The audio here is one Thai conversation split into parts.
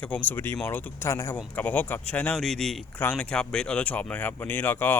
ครับผมสวัสดีหมอรถทุกท่านนะครับผมกลับมาพบกับช anel ดีๆอีกครั้งนะครับเบสออโต้ช็อปนะครับ วันนี้เราก็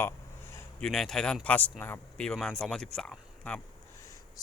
อยู่ใน Titan Plus นะครับ ปีประมาณ 2013 นะครับ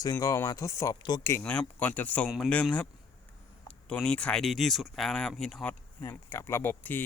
ซึ่งก็มาทดสอบตัวเก่งนะครับ ก่อนจะส่งเหมือนเดิมนะครับ ตัวนี้ขายดีที่สุดแล้วนะครับ Hit Hot นะครับกับระบบที่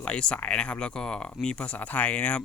ไร้สายนะครับ แล้วก็มีภาษาไทยนะครับ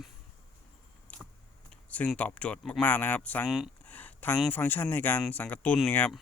ซึ่งตอบโจทย์มากๆนะครับ ทั้งทั้งฟังก์ชันในการสั่งกระตุ้นนะครับ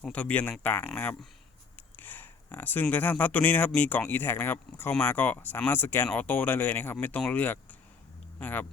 ลงทะเบียนต่างๆนะครับ ซึ่งไททันพัทตัวนี้นะครับมีกล่อง e-tag นะครับเข้ามาก็สามารถสแกนออโต้ได้เลยนะครับ ไม่ต้องเลือกนะครับ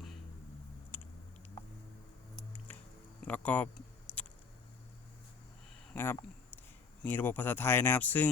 แล้วก็นะครับ มีระบบภาษาไทยนะครับ ซึ่ง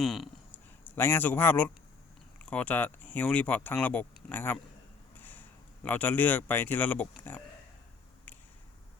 รายงานสุขภาพรถก็จะ Health Report ทั้งระบบนะครับ เราจะเลือกไปที่ละระบบนะครับ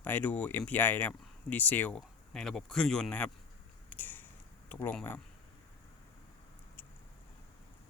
ไปดู MPI นะครับดีเซลในระบบเครื่องยนต์นะครับ ตกลงไหมครับ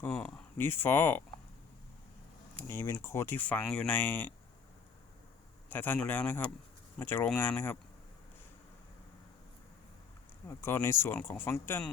ก็ need for อันนี้เป็นโค้ดที่ฝังอยู่ในไททันอยู่แล้วนะครับ มาจากโรงงานนะครับ แล้วก็ในส่วนของฟังก์ชัน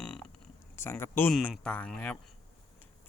สั่งกระตุ้นต่างๆนะครับ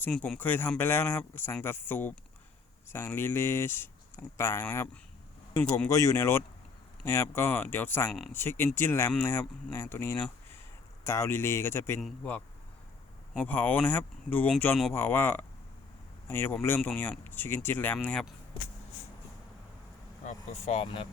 ซึ่งผมเคยทำไปแล้วนะครับ สั่งตัดสูบ สั่งรีเลย์ต่างๆนะครับ ซึ่งผมก็อยู่ในรถนะครับ ก็เดี๋ยวสั่งเช็คเอนจินแลมนะครับนะตัวนี้เนาะกาวรีเลย์ก็จะเป็นพวก หัวเผานะครับ ดูวงจรหัวเผาว่า อันนี้เดี๋ยวผมเริ่มตรงนี้ก่อนชิคเก้นจิตแลมนะครับก็เปอร์ฟอร์มนะครับ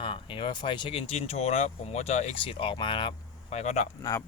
อ่าเห็นว่าไฟเช็คเอนจินโชว์นะครับ ผมก็จะ exit ออกมานะครับ ไฟก็ดับนะครับ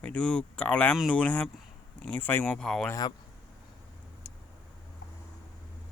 ไปดูกาวแลมดูนะครับอันนี้ไฟหัวเผานะครับ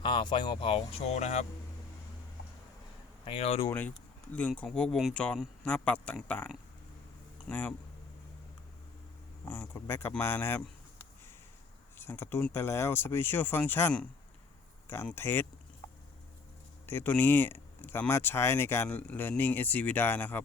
อ่าไฟหัวเผาโชว์นะครับ อันนี้เราดูในเรื่องของพวกวงจรหน้าปัดต่างๆ นะครับอ่า กดแบ็กกลับมานะครับ สั่งกระตุ้นไปแล้ว Special Function การเทสเทสตัวนี้สามารถใช้ในการ Learning SCV ได้นะครับ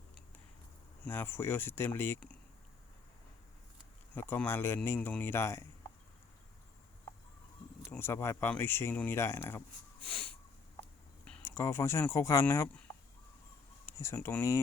นะ Fuel System Leak แล้วก็มา Learning ตรงนี้ได้ ตรง Supply Pump Exchange ตรงนี้ได้นะครับ ก็ฟังก์ชันครบครันนะครับในส่วนตรงนี้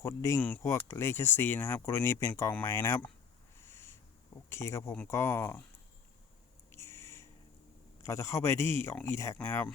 คดดิ้งพวกเลขชัสซีนะครับ กรณีเปลี่ยนกล่องใหม่นะครับ โอเคครับผมก็ เราจะเข้าไปที่ของ e-tag นะครับ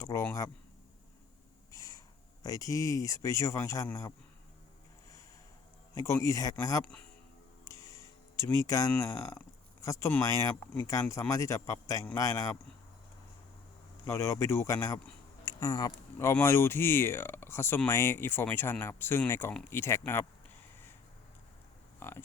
ตกลงครับ ไปที่ special function นะครับ ในกล่อง e-tag นะครับ จะมีการคัสตอมไมนะครับ มีการสามารถที่จะปรับแต่งได้นะครับ เราเดี๋ยวเราไปดูกันนะครับ อ่าครับ เรามาดูที่ Customize Information นะครับ ซึ่งในกล่อง e-tag นะครับ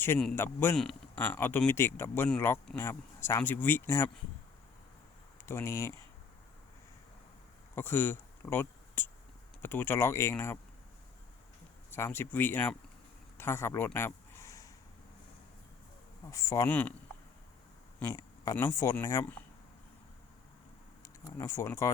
เช่น Double อ่า Automatic Double Lock นะครับ 30 วินะครับ ตัวนี้ ก็คือรถประตูจะล็อกเองนะครับ 30 วินะครับ ถ้าขับรถนะครับฟอนต์นี่ปัดน้ำฝนนะครับ น้ำฝนก็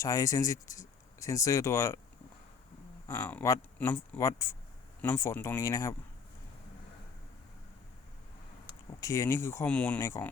ใช้เซนซิเซนเซอร์ตัววัดน้ำวัดน้ำฝนตรงนี้นะครับ โอเค อันนี้คือข้อมูลในของ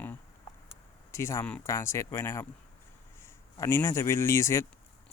ที่ทำการเซตไว้นะครับ อันนี้น่าจะเป็นรีเซต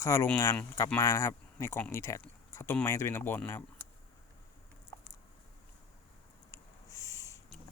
ค่าโรงงานกลับมานะครับ ในกล่อง e t a g ข้าวต้มไม้จะเป็นตะบนนะครับ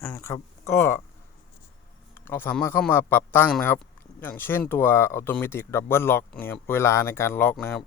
อ่าครับ ก็เราสามารถเข้ามาปรับตั้งนะครับ อย่างเช่นตัว Automatic Double Lock เนี่ยเวลาในการล็อกนะครับ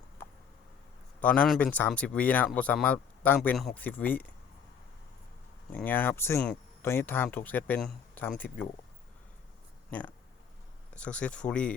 ตอนนั้นมันเป็น 30 วินะครับเราสามารถตั้งเป็น 60 วิอย่างเงี้ยครับ ซึ่งตัวนี้ time ถูกเซตเป็น 30 อยู่ เนี่ย successfully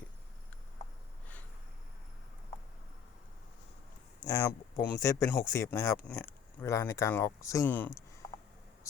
นะครับ ผมเซตเป็น 60 นะครับ เนี่ย เวลาในการล็อก ซึ่ง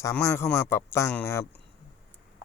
สามารถเข้ามาปรับตั้งนะครับ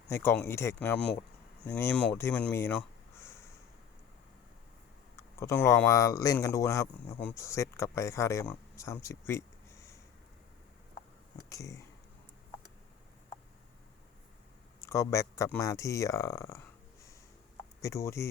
ในกล่อง e-tech นะครับ โหมดอย่างนี้โหมดที่มันมีเนาะ ก็ต้องลองมาเล่นกันดูนะครับเดี๋ยวผมเซตกลับไปค่าเดิมครับสามสิบวิโอเค ก็แบ็กกลับมาที่ไปดูที่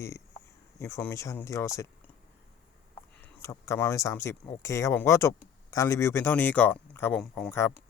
information ที่เราเสร็จครับกลับมาเป็น 30 โอเคครับผมก็จบการรีวิวเพียงเท่านี้ก่อนครับผม ขอบคุณครับ